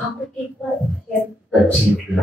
After take my. Absolutely.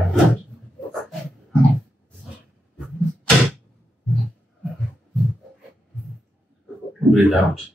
Breathe out.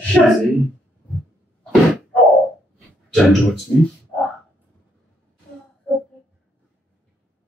Easy. Turn towards me.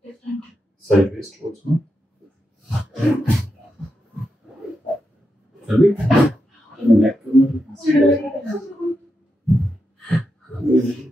Different. Sideways towards me. Ready? Turn the neck to me. Easy.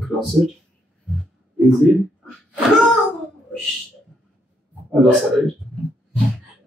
Cross it. Easy. Other side.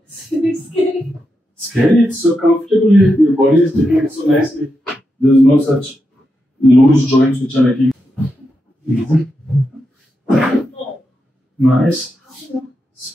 It's really scary. Scary, it's so comfortable here. Your body is taking it so nicely. There's no such loose joints which are making easy. No. Nice.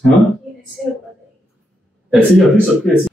हाँ ये ऐसे होगा नहीं। ऐसे ही अभी सबके ऐसे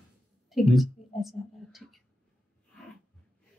ठीक है ऐसा ठीक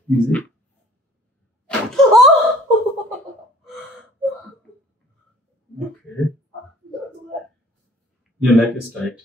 easy. Okay. Your neck is tight.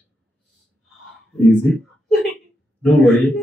Easy. Don't worry.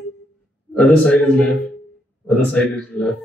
Other side is left. Other side is left.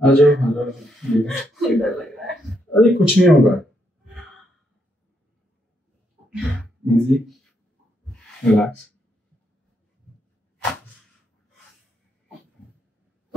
आ जाओ आ जाओ है अरे कुछ नहीं होगा इजी रिलैक्स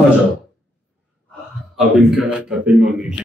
आ जाओ अब इनका टपिंग होने की